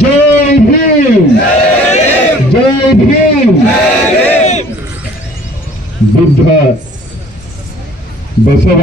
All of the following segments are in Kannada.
ಜೈ ಜೈ ಬುದ್ಧ ಬಸವ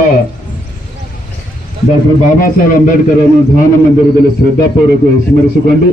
ಡಾಕ್ಟರ್ ಬಾಬಾ ಸಾಹೇಬ್ ಅಂಬೇಡ್ಕರ್ ಅನ್ನು ಧ್ಯಾನ ಮಂದಿರದಲ್ಲಿ ಶ್ರದ್ಧಾಪೂರ್ವಕ ಸ್ಮರಿಸಿಕೊಂಡು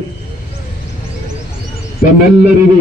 ತಮ್ಮೆಲ್ಲರಿಗೂ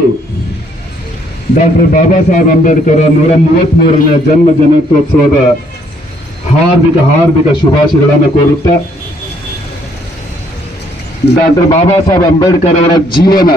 ಡಾಕ್ಟರ್ ಬಾಬಾ ಸಾಹೇಬ್ ಅಂಬೇಡ್ಕರ್ ನೂರ ಮೂವತ್ಮೂರನೇ ಜನ್ಮ ಜನಕೋತ್ಸವದ ಹಾರ್ದಿಕ ಹಾರ್ದಿಕ ಶುಭಾಶಯಗಳನ್ನು ಕೋರುತ್ತಾ ಡಾಕ್ಟರ್ ಬಾಬಾ ಸಾಹೇಬ್ ಅಂಬೇಡ್ಕರ್ ಅವರ ಜೀವನ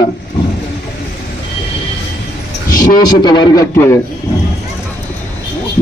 ಶೋಷಿತ ವರ್ಗಕ್ಕೆ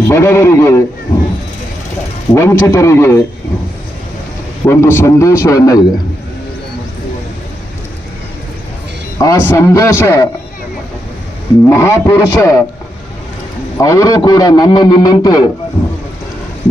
ಬಡವರಿಗೆ, ವಂಚಿತರಿಗೆ ಒಂದು ಸಂದೇಶವನ್ನ ಇದೆ. ಆ ಸಂದೇಶ ಮಹಾಪುರುಷ ಅವರು ಕೂಡ ನಮ್ಮ ನಿಮ್ಮಂತೆ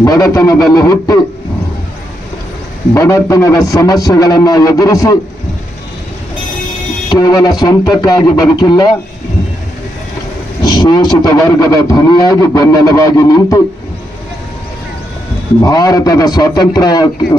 ಬಡತನದಲ್ಲಿ ಹುಟ್ಟಿ ಬಡತನದ ಸಮಸ್ಯೆಗಳನ್ನು ಎದುರಿಸಿ ಕೇವಲ ಸ್ವಂತಕ್ಕಾಗಿ ಬದುಕಿಲ್ಲ, ಶೋಷಿತ ವರ್ಗದ ಧ್ವನಿಯಾಗಿ ಬೆನ್ನೆಲವಾಗಿ ನಿಂತು ಭಾರತದ ಸ್ವಾತಂತ್ರ್ಯ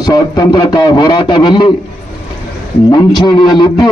ಸ್ವಾತಂತ್ರ್ಯ ಹೋರಾಟದಲ್ಲಿ ಮುಂಚೂಣಿಯಲ್ಲಿದ್ದು,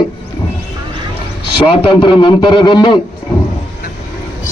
ಸ್ವಾತಂತ್ರ್ಯ ನಂತರದಲ್ಲಿ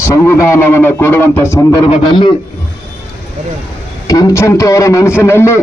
ಸಂವಿಧಾನವನ್ನು ಕೊಡುವಂತ ಸಂದರ್ಭದಲ್ಲಿ ಕಿಂಚಿಂತ ಅವರ ಮನಸ್ಸಿನಲ್ಲಿ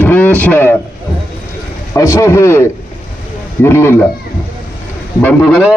ದ್ವೇಷ ಅಸೂಹೆ ಇರಲಿಲ್ಲ. ಬಂಧುಗಳೇ,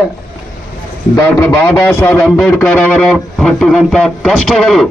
ಡಾಕ್ಟರ್ ಬಾಬಾ ಸಾಹೇಬ್ ಅಂಬೇಡ್ಕರ್ ಅವರ ಪಟ್ಟಿದಂತ ಕಷ್ಟಗಳು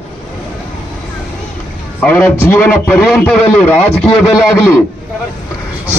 ಅವರ ಜೀವನ ಪರ್ಯಂತದಲ್ಲಿ ರಾಜಕೀಯದಲ್ಲಾಗಲಿ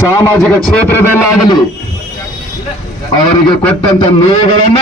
ಸಾಮಾಜಿಕ ಕ್ಷೇತ್ರದಲ್ಲಾಗಲಿ ಅವರಿಗೆ ಕೊಟ್ಟಂತ ನೋವುಗಳನ್ನ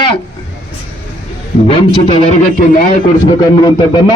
ವಂಚಿತ ವರ್ಗಕ್ಕೆ ನ್ಯಾಯ ಕೊಡಿಸಬೇಕನ್ನುವಂಥದ್ದನ್ನ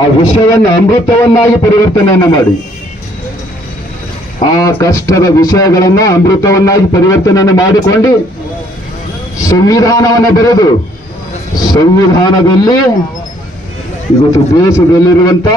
ಆ ವಿಷಯವನ್ನ ಅಮೃತವನ್ನಾಗಿ ಪರಿವರ್ತನೆಯನ್ನ ಮಾಡಿ. ಆ ಕಷ್ಟದ ವಿಷಯಗಳನ್ನ ಅಮೃತವನ್ನಾಗಿ ಪರಿವರ್ತನೆ ಮಾಡಿಕೊಂಡು ಸಂವಿಧಾನವನ್ನು ಬರೆದು ಸಂವಿಧಾನದಲ್ಲಿ ಇವತ್ತು ದೇಶದಲ್ಲಿರುವಂತ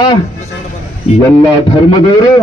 ಎಲ್ಲ ಧರ್ಮದವರು,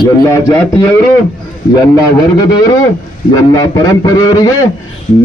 ಎಲ್ಲ ಜಾತಿಯವರು, ಎಲ್ಲ ವರ್ಗದವರು, ಎಲ್ಲ ಪರಂಪರೆಯವರಿಗೆ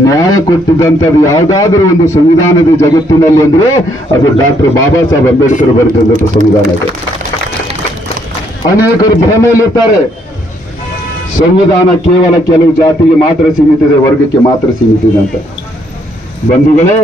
ನ್ಯಾಯ ಕೊಟ್ಟಿದ್ದಂಥದ್ದು ಯಾವುದಾದ್ರೂ ಒಂದು ಸಂವಿಧಾನದ ಜಗತ್ತಿನಲ್ಲಿ ಅಂದ್ರೆ ಅದು ಡಾಕ್ಟರ್ ಬಾಬಾ ಸಾಹೇಬ್ ಅಂಬೇಡ್ಕರ್ ಬರೆದಿದ್ದಂಥ ಸಂವಿಧಾನ ಅನೇಕರು ಭ್ರಮೆಯಲ್ಲಿರ್ತಾರೆ. ಸಂವಿಧಾನ ಕೇವಲ ಕೆಲವು ಜಾತಿಗೆ ಮಾತ್ರ ಸೀಮಿತ ಇದೆ ವರ್ಗಕ್ಕೆ ಮಾತ್ರ ಸೀಮಿತ ಇದೆ ಅಂತ. ಬಂಧುಗಳೇ,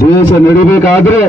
ದೇಶ ನಡಿಬೇಕಾದ್ರೆ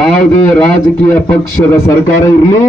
ಯಾವುದೇ ರಾಜಕೀಯ ಪಕ್ಷದ ಸರ್ಕಾರ ಇರಲಿ,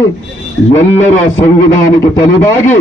ಎಲ್ಲರೂ ಆ ಸಂವಿಧಾನಕ್ಕೆ ತಲೆಬಾಗಿ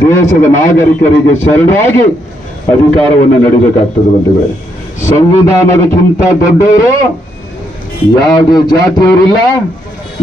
ದೇಶದ ನಾಗರಿಕರಿಗೆ ಶರಣಾಗಿ ಅಧಿಕಾರವನ್ನು ನಡಿಬೇಕಾಗ್ತದೆ ಬಂಧುಗಳೇ. ಸಂವಿಧಾನದಕ್ಕಿಂತ ದೊಡ್ಡವರು ಯಾವುದೇ ಜಾತಿಯವರಿಲ್ಲ,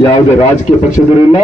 ಯಾವುದೇ ರಾಜಕೀಯ ಪಕ್ಷದವರಿಲ್ಲ,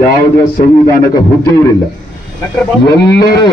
ಯಾವುದೇ ಸಂವಿಧಾನಕ ಹುದ್ದೆಯವರಿಲ್ಲ ಎಲ್ಲರೂ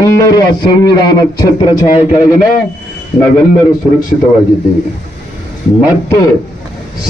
ಎಲ್ಲರೂ ಆ ಸಂವಿಧಾನ ಛತ್ರ ಛಾಯೆ ಕೆಳಗನೆ ನಾವೆಲ್ಲರೂ ಸುರಕ್ಷಿತವಾಗಿದ್ದೀವಿ. ಮತ್ತೆ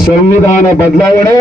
ಸಂವಿಧಾನ ಬದಲಾವಣೆ,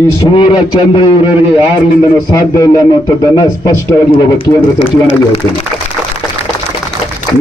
ಈ ಸೂರ್ಯ, ಚಂದ್ರ ಇವರಿಗೆ ಯಾರಿಂದನೂ ಸಾಧ್ಯ ಇಲ್ಲ ಅನ್ನುವಂಥದ್ದನ್ನ ಸ್ಪಷ್ಟವಾಗಿ ಒಬ್ಬ ಕೇಂದ್ರ ಸಚಿವನಾಗಿ ಹೇಳ್ತೀನಿ.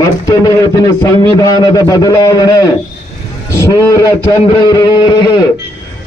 ಮತ್ತೊಮ್ಮೆ ಹೇಳ್ತೀನಿ, ಸಂವಿಧಾನದ ಬದಲಾವಣೆ, ಸೂರ್ಯ, ಚಂದ್ರ ಇರುವವರಿಗೆ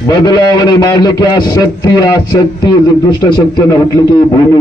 ಬದಲಾವಣೆ ಮಾಡಲಿಕ್ಕೆ ಆ ಶಕ್ತಿ ಆ ಶಕ್ತಿ ದುಷ್ಟ ಶಕ್ತಿಯನ್ನು ಹುಟ್ಟಲಿಕ್ಕೆ ಈ ಭೂಮಿ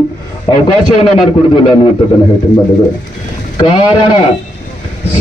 ಅವಕಾಶವನ್ನು ಮಾಡಿಕೊಡುದಿಲ್ಲ ಅನ್ನುವಂಥದ್ದನ್ನು ಹೇಳ್ತೀನಿ ಬಂದಿದೆ ಕಾರಣ,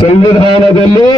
ಸಂವಿಧಾನದಲ್ಲಿ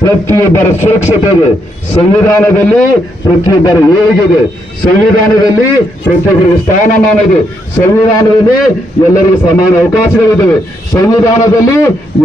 ಪ್ರತಿಯೊಬ್ಬರ ಸುರಕ್ಷತೆ ಇದೆ ಸಂವಿಧಾನದಲ್ಲಿ ಪ್ರತಿಯೊಬ್ಬರ ಏಳಿಗೆ ಸಂವಿಧಾನದಲ್ಲಿ ಪ್ರತಿಯೊಬ್ಬರಿಗೆ ಸ್ಥಾನಮಾನ ಇದೆ. ಸಂವಿಧಾನದಲ್ಲಿ ಎಲ್ಲರಿಗೂ ಸಮಾನ ಅವಕಾಶಗಳಿದ್ದಾವೆ. ಸಂವಿಧಾನದಲ್ಲಿ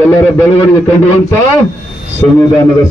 ಎಲ್ಲರ ಬೆಳವಣಿಗೆ ಕಂಡುವಂತ ಸಂವಿಧಾನದ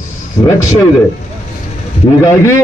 ರಕ್ಷೆ ಇದೆ. ಹೀಗಾಗಿ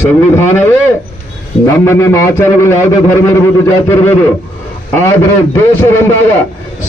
ಸಂವಿಧಾನವೇ ನಮ್ಮ ನಮ್ಮ ಆಚಾರಗಳು ಯಾವುದೇ ಧರ್ಮ ಇರ್ಬೋದು, ಜಾತಿ ಇರ್ಬೋದು, ಆದರೆ ದೇಶ ಬಂದಾಗ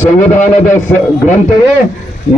ಸಂವಿಧಾನದ ಗ್ರಂಥವೇ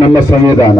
ನಮ್ಮ ಸಂವಿಧಾನ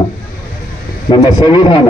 ನಮ್ಮ ಸಂವಿಧಾನ.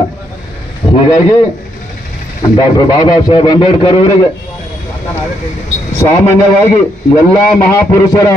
ಹೀಗಾಗಿ ಡಾಕ್ಟರ್ ಬಾಬಾ ಸಾಹೇಬ್ ಅಂಬೇಡ್ಕರ್ ಅವರಿಗೆ ಸಾಮಾನ್ಯವಾಗಿ ಎಲ್ಲ ಮಹಾಪುರುಷರ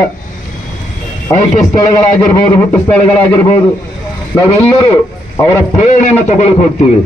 ಆಯ್ಕೆ ಸ್ಥಳಗಳಾಗಿರ್ಬೋದು, ಹುಟ್ಟು ಸ್ಥಳಗಳಾಗಿರ್ಬೋದು, ನಾವೆಲ್ಲರೂ ಅವರ ಪ್ರೇರಣೆಯನ್ನು ತಗೊಳ್ಳಿಕ್ ಹೋಗ್ತೀವಿ.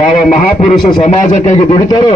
ಯಾವ ಮಹಾಪುರುಷ ಸಮಾಜಕ್ಕಾಗಿ ದುಡಿತಾರೋ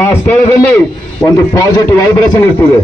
ಆ ಸ್ಥಳದಲ್ಲಿ ಒಂದು ಪಾಸಿಟಿವ್ ವೈಬ್ರೇಷನ್ ಇರ್ತದೆ.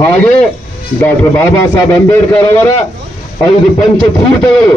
ಹಾಗೆ ಡಾಕ್ಟರ್ ಬಾಬಾ ಸಾಹೇಬ್ ಅಂಬೇಡ್ಕರ್ ಅವರ ಐದು ಪಂಚತೀರ್ಥಗಳು.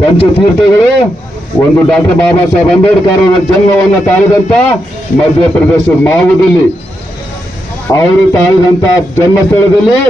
ಪಂಚತೀರ್ಥಗಳು, ಒಂದು ಡಾಕ್ಟರ್ ಬಾಬಾ ಸಾಹೇಬ್ ಅಂಬೇಡ್ಕರ್ ಅವರ ಜನ್ಮವನ್ನು ತಾಳಿದಂತ ಮಧ್ಯಪ್ರದೇಶದ ಮಾವುದಲ್ಲಿ. ಅವರು ತಾಳಿದಂತ ಜನ್ಮಸ್ಥಳದಲ್ಲಿ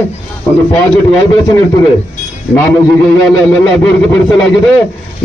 ಒಂದು ಪಾಸಿಟಿವ್ ವೈಬ್ರೇಷನ್ ಇರ್ತದೆ. ನಾನು ಈಗ ಈಗಾಗಲೇ ಅಲ್ಲೆಲ್ಲ ಅಭಿವೃದ್ಧಿಪಡಿಸಲಾಗಿದೆ.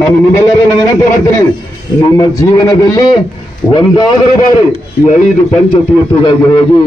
ನಾನು ನಿಮ್ಮೆಲ್ಲರನ್ನ ವಿನಂತಿ ಮಾಡ್ತೀನಿ. ನಿಮ್ಮ ಜೀವನದಲ್ಲಿ ಒಂದಾದರೂ ಬಾರಿ ಈ ಐದು ಪಂಚತೀರ್ಥಗಳಿಗೆ ಹೋಗಿ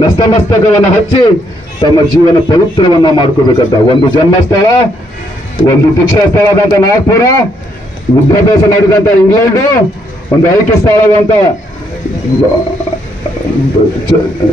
ನಸ್ತಮಸ್ತಕವನ್ನು ಹಚ್ಚಿ ತಮ್ಮ ಜೀವನ ಪವಿತ್ರವನ್ನ ಮಾಡ್ಕೋಬೇಕಂತ. ಒಂದು ಜನ್ಮಸ್ಥಳ, ಒಂದು ದೀಕ್ಷಾ ಸ್ಥಳದಂತ ನಾಗ್ಪುರ ವಿದ್ಯಾಭ್ಯಾಸ ಮಾಡಿದಂತ ಇಂಗ್ಲೆಂಡು, ಒಂದು ಐಕ್ಯ ಸ್ಥಳದಂತ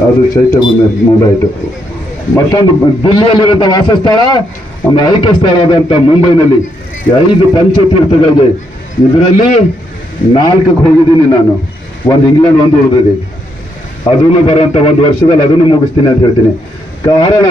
ಅದು ಚೈತ್ಯ ಮುಂಬೈ ಮತ್ತೊಂದು ದಿಲ್ಲಿಯಲ್ಲಿರುವಂತ ವಾಸಸ್ಥಳ, ಒಂದು ಐಕ್ಯ ಸ್ಥಳವಾದಂತ ಮುಂಬೈನಲ್ಲಿ ಐದು ಪಂಚತೀರ್ಥಗಳಿಗೆ ಇದರಲ್ಲಿ ನಾಲ್ಕಕ್ಕೆ ಹೋಗಿದ್ದೀನಿ ನಾನು. ಒಂದು ಇಂಗ್ಲೆಂಡ್, ಒಂದು ಉಳಿದಿದೆ ಅದನ್ನು ಬರೋಂಥ ಒಂದು ವರ್ಷದಲ್ಲಿ ಅದನ್ನು ಮುಗಿಸ್ತೀನಿ ಅಂತ ಹೇಳ್ತೀನಿ. ಕಾರಣ,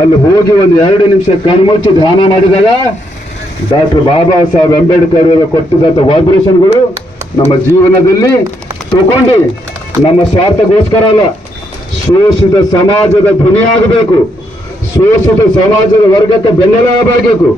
ಅಲ್ಲಿ ಹೋಗಿ ಒಂದು ಎರಡು ನಿಮಿಷ ಕಣ್ಮುಚ್ಚಿ ಧ್ಯಾನ ಮಾಡಿದಾಗ ಡಾಕ್ಟರ್ ಬಾಬಾ ಸಾಹೇಬ್ ಅಂಬೇಡ್ಕರ್ ಅವರು ಕೊಟ್ಟಿದ್ದಂಥ ವೈಬ್ರೇಷನ್ಗಳು ನಮ್ಮ ಜೀವನದಲ್ಲಿ ತಗೊಂಡು ನಮ್ಮ ಸ್ವಾರ್ಥಗೋಸ್ಕರ ಅಲ್ಲ, ಶೋಷಿತ ಸಮಾಜದ ಧ್ವನಿಯಾಗಬೇಕು ಶೋಷಿತ ಸಮಾಜದ ವರ್ಗಕ್ಕೆ ಬೆನ್ನೆಲಾಗಬೇಕು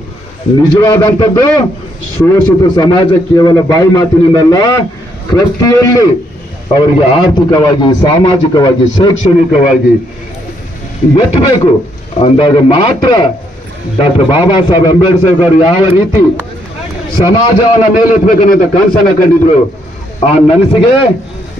ನಿಜವಾದಂಥದ್ದು ಶೋಷಿತ ಸಮಾಜ ಕೇವಲ ಬಾಯಿ ಮಾತಿನಿಂದಲ್ಲ ಕೃಷಿಯಲ್ಲಿ ಅವರಿಗೆ ಆರ್ಥಿಕವಾಗಿ, ಸಾಮಾಜಿಕವಾಗಿ, ಶೈಕ್ಷಣಿಕವಾಗಿ ಎತ್ತಬೇಕು. ಅಂದಾಗ ಮಾತ್ರ ಡಾಕ್ಟರ್ ಬಾಬಾ ಸಾಹೇಬ್ ಅಂಬೇಡ್ಕರ್ ಅವರು ಯಾವ ರೀತಿ ಸಮಾಜವನ್ನ ಮೇಲೆತ್ತಬೇಕನ್ನೋ ಕನಸನ್ನ ಕಂಡಿದ್ರು, ಆ ನನಸಿಗೆ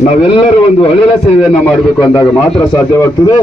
ನಾವೆಲ್ಲರೂ ಒಂದು ಅಳಿಲ ಸೇವೆಯನ್ನ ಮಾಡಬೇಕು ಅಂದಾಗ ಮಾತ್ರ ಸಾಧ್ಯವಾಗ್ತದೆ.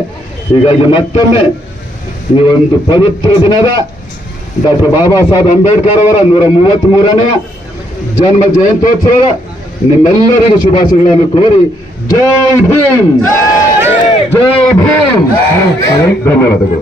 ಹೀಗಾಗಿ ಮತ್ತೊಮ್ಮೆ ಈ ಒಂದು ಪವಿತ್ರ ದಿನದ ಡಾಕ್ಟರ್ ಬಾಬಾ ಸಾಹೇಬ್ ಅಂಬೇಡ್ಕರ್ ಅವರ ನೂರ ಮೂವತ್ತ್ ಮೂರನೇ ಜನ್ಮ ಜಯಂತ್ಯೋತ್ಸವದ ನಿಮ್ಮೆಲ್ಲರಿಗೂ ಶುಭಾಶಯಗಳನ್ನು ಕೋರಿ ಜೈ ಭೀಮ್! ಜೈ ಭೀಮ್! ಧನ್ಯವಾದಗಳು.